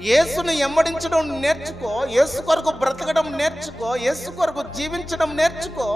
యేసుని ఎమ్మడించడం నేర్చుకో యేసు కొరకు బ్రతకడం నేర్చుకో యేసు కొరకు జీవించడం నేర్చుకో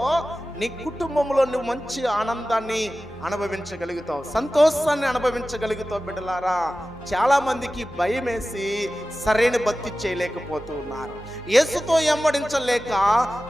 నీ కుటుంబంలో నువ్వు మంచి ఆనందాన్ని అనుభవించగలుగుతావు సంతోషాన్ని అనుభవించగలుగుతావు బిడ్డలారా. చాలా మందికి భయం వేసి సరైన భక్తి చేయలేకపోతూ ఉన్నారు యేసుతో ఎమ్మడించలేక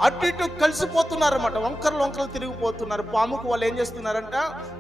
అటు ఇటు కలిసిపోతున్నారు అన్నమాట వంకరలు వంకరలు తిరిగిపోతున్నారు. పాముకు వాళ్ళు ఏం చేస్తున్నారంట?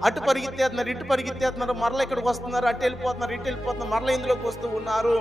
అటు పరిగెత్తేస్తున్నారు ఇటు పరిగెత్తేస్తున్నారు మరల ఇక్కడికి వస్తున్నారు అటు వెళ్ళిపోతున్నారు ఇటు వెళ్ళిపోతున్నారు మరల ఇందులోకి వస్తూ ఉన్నారు.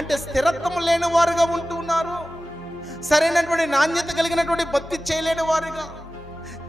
అంటే స్థిరత్వం లేని వారుగా ఉంటూ ఉన్నారు సరైనటువంటి నాణ్యత కలిగినటువంటి భక్తి చేయలేని వారుగా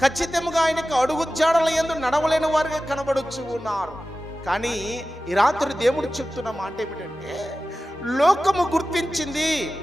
ఖచ్చితంగా ఆయనకు అడుగు జాడల ఎందు నడవలేని వారుగా కనబడుచు ఉన్నారు. కానీ ఈ రాత్రి దేవుడు చెప్తున్న మాట ఏమిటంటే లోకము గుర్తించింది.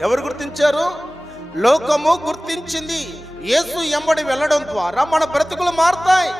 ఎవరు గుర్తించారు? లోకము గుర్తించింది. యేసు ఎంబడి వెళ్ళడం ద్వారా మన బ్రతుకులు మారుతాయి.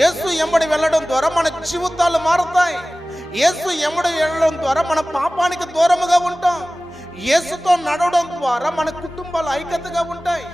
యేసు ఎంబడి వెళ్ళడం ద్వారా మన జీవితాలు మారుతాయి. యేసు ఎంబడి వెళ్ళడం ద్వారా మన పాపానికి దూరముగా ఉంటాం. యేసుతో నడవడం ద్వారా మన కుటుంబాలు ఐక్యతగా ఉంటాయి.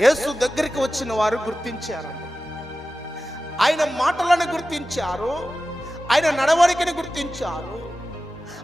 యేసు దగ్గరికి వచ్చిన వారు గుర్తించారు. ఆయన మాటలను గుర్తించారు. ఆయన నడవడికని గుర్తించారు.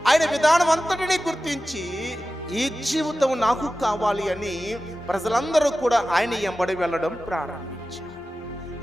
ఆయన విధానం అంతటిని గుర్తించి ఈ జీవితం నాకు కావాలి అని ప్రజలందరూ కూడా ఆయన ఎంబడి వెళ్ళడం ప్రారంభించారు.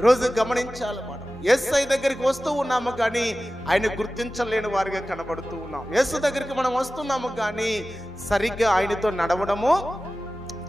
రోజు గమనించాలి మనం ఎస్ఐ దగ్గరికి వస్తూ ఉన్నాము కానీ ఆయన గుర్తించలేని వారిగా కనబడుతూ ఉన్నాం. యేసు దగ్గరికి మనం వస్తున్నాము కానీ సరిగ్గా ఆయనతో నడవడము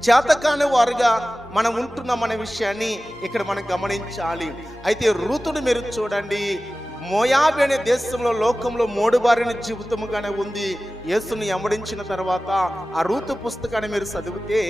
చేతకాని వారుగా మనం ఉంటున్నామనే విషయాన్ని ఇక్కడ మనం గమనించాలి. అయితే ఋతుని మీరు చూడండి. మోయాబి అనే దేశంలో లోకంలో మోడుబారిన జీవితముగానే ఉంది. యేసుని ఎమ్మడించిన తర్వాత ఆ ఋతు పుస్తకాన్ని మీరు చదివితే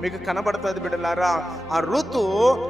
మీకు కనబడుతుంది బిడ్డలారా. ఆ ఋతు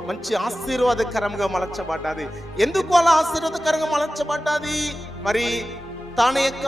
మంచి ఆశీర్వాదకరంగా మలచబడ్డది. ఎందుకు అలా ఆశీర్వాదకరంగా మలచబడ్డది? మరి తన యొక్క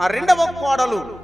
ఆ రెండవ కోడలు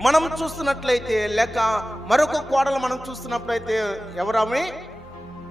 మనం చూస్తున్నట్లయితే లేక మరొక కోడలు మనం చూస్తున్నట్లయితే ఎవరమే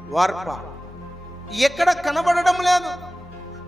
వార్ప. ఎక్కడ కనబడడం లేదు.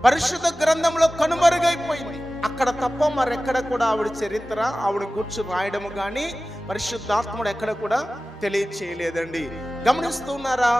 పరిశుద్ధ గ్రంథంలో కనుమరుగైపోయింది. అక్కడ తప్ప మరెక్కడ కూడా ఆవిడ చరిత్ర ఆవిడ కూర్చు రాయడము కానీ పరిశుద్ధాత్ముడు ఎక్కడ కూడా తెలియచేయలేదండి. గమనిస్తున్నారా?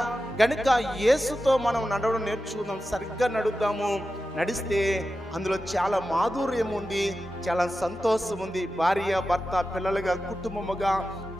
గనుక యేసుతో మనం నడవడం నేర్చుకుందాం సరిగ్గా నడుద్దాము. నడిస్తే అందులో చాలా మాధుర్యం ఉంది చాలా సంతోషం ఉంది భార్య భర్త పిల్లలుగా కుటుంబముగా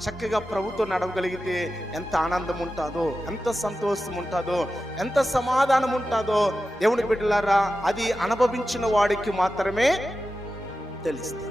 చక్కగా ప్రభుత్వం నడవగలిగితే ఎంత ఆనందం ఉంటుందో ఎంత సంతోషం ఉంటుందో ఎంత సమాధానం ఉంటుందో దేవుని బిడ్డలారా అది అనుభవించిన వాడికి మాత్రమే తెలుస్తుంది.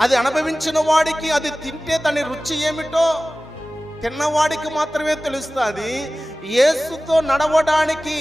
అది అనుభవించిన వాడికి అది తింటే దాని రుచి ఏమిటో తిన్నవాడికి మాత్రమే తెలుస్తుంది. యేసుతో నడవడానికి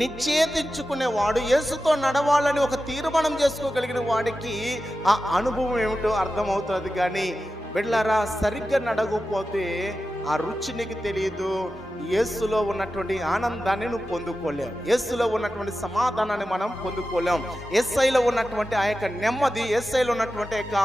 నిశ్చేతించుకునేవాడు యేసుతో నడవాలని ఒక తీర్మానం చేసుకోగలిగిన వాడికి ఆ అనుభవం ఏమిటో అర్థమవుతుంది కానీ బిడ్డలారా సరిగ్గా నడవకపోతే ఆ రుచి నీకు తెలియదు యేసులో ఉన్నటువంటి ఆనందాన్ని నువ్వు పొందుకోలేం యేసులో ఉన్నటువంటి సమాధానాన్ని మనం పొందుకోలేం. ఎస్ఐలో ఉన్నటువంటి ఆ యొక్క నెమ్మది ఎస్ఐలో ఉన్నటువంటి యొక్క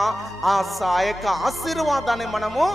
ఆ స- ఆ యొక్క ఆశీర్వాదాన్ని మనము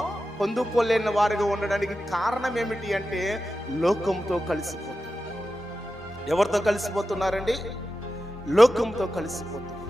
పొందుకోలేని వారిగా ఉండడానికి కారణం ఏమిటి అంటే లోకంతో కలిసిపోతుంది ఎవరితో కలిసిపోతున్నారండి? లోకంతో కలిసిపోతుంది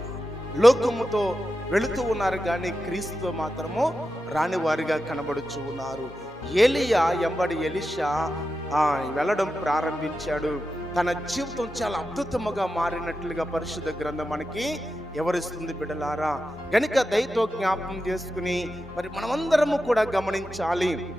లోకముతో వెళుతూ ఉన్నారు కానీ క్రీస్తుతో మాత్రము రాని వారిగా కనబడుచు ఉన్నారు. ఏలియా ఎంబడి ఎలిషా ఆ, వెళ్ళడం ప్రారంభించాడు. తన జీవితం చాలా అద్భుతముగా మారినట్లుగా పరిశుద్ధ గ్రంథం మనకి ఎవరిస్తుంది బిడలారా. గనుక దయతో జ్ఞాపకం చేసుకుని మరి మనమందరము కూడా గమనించాలి.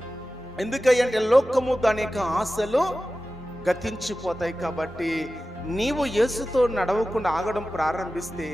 ఎందుకంటే లోకము దాని యొక్క ఆశలు గతించిపోతాయి కాబట్టి నీవు యేసుతో నడవకుండా ఆగడం ప్రారంభిస్తే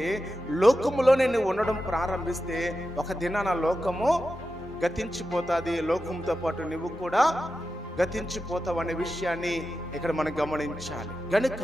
లోకములోనే నువ్వు ఉండడం ప్రారంభిస్తే ఒక దినాన లోకము గతించిపోతుంది. లోకంతో పాటు నువ్వు కూడా గతించిపోతావు అనే విషయాన్ని ఇక్కడ మనం గమనించాలి. గనుక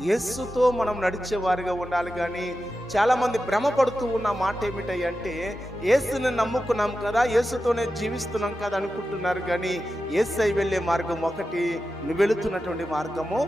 యేసుతో మనం నడిచే వారిగా ఉండాలి కానీ చాలామంది భ్రమపడుతూ ఉన్న మాట ఏమిటంటే అంటే యేసుని నమ్ముకున్నాం కదా యేసుతోనే జీవిస్తున్నాం కదా అనుకుంటున్నారు కానీ యేసై వెళ్ళే మార్గం ఒకటి నువ్వు వెళుతున్నటువంటి మార్గము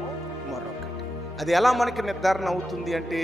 అది ఎలా మనకి నిర్ధారణ అవుతుంది అంటే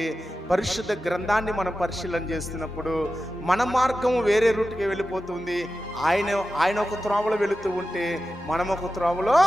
పరిశుద్ధ గ్రంథాన్ని మనం పరిశీలన చేస్తున్నప్పుడు మన మార్గం వేరే రూట్కి వెళ్ళిపోతుంది. ఆయన ఆయన ఒక త్రోవలో వెళుతూ ఉంటే మనం ఒక త్రోవలో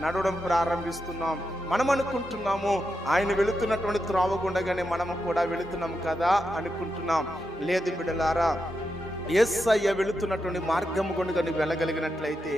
నడవడం ప్రారంభిస్తున్నాం. మనం అనుకుంటున్నాము ఆయన వెళుతున్నటువంటి త్రోవ గుండగానే మనము కూడా వెళుతున్నాం కదా అనుకుంటున్నాం. లేదు బిడలారా ఎస్ఐ వెళుతున్నటువంటి మార్గము కొనుక నువ్వు వెళ్ళగలిగినట్లయితే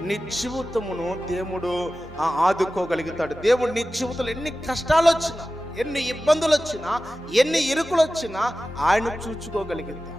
నీ జీవితమును దేవుడు ఆదుకోగలుగుతాడు. దేవుడు నీ జీవితంలో ఎన్ని కష్టాలు వచ్చినా ఎన్ని ఇబ్బందులు వచ్చినా ఎన్ని ఇరుకులు వచ్చినా ఆయన చూచుకోగలిగింది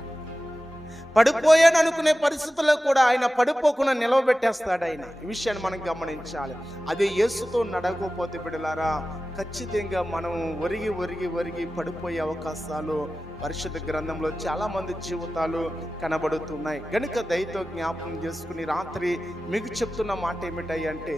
పడిపోయాను అనుకునే పరిస్థితుల్లో కూడా ఆయన పడిపోకుండా నిలవబెట్టేస్తాడు ఆయన. ఈ విషయాన్ని మనం గమనించాలి. అదే యేసుతో నడకపోతే బిడలారా ఖచ్చితంగా మనం ఒరిగి ఒరిగి ఒరిగి పడిపోయే అవకాశాలు పరిశుద్ధ గ్రంథంలో చాలామంది జీవితాలు కనబడుతున్నాయి. గనుక దయతో జ్ఞాపకం చేసుకుని రాత్రి మీకు చెప్తున్న మాట ఏమిటాయి అంటే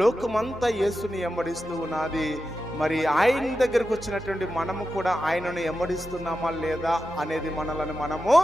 లోకమంతా యేసుని ఎంబడిస్తూ ఉన్నది. మరి ఆయన దగ్గరకు వచ్చినటువంటి మనము కూడా ఆయనను ఎమ్మడిస్తున్నామా లేదా అనేది మనలను మనము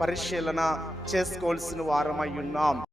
పరిశీలన చేసుకోవాల్సిన వారమై ఉన్నాం.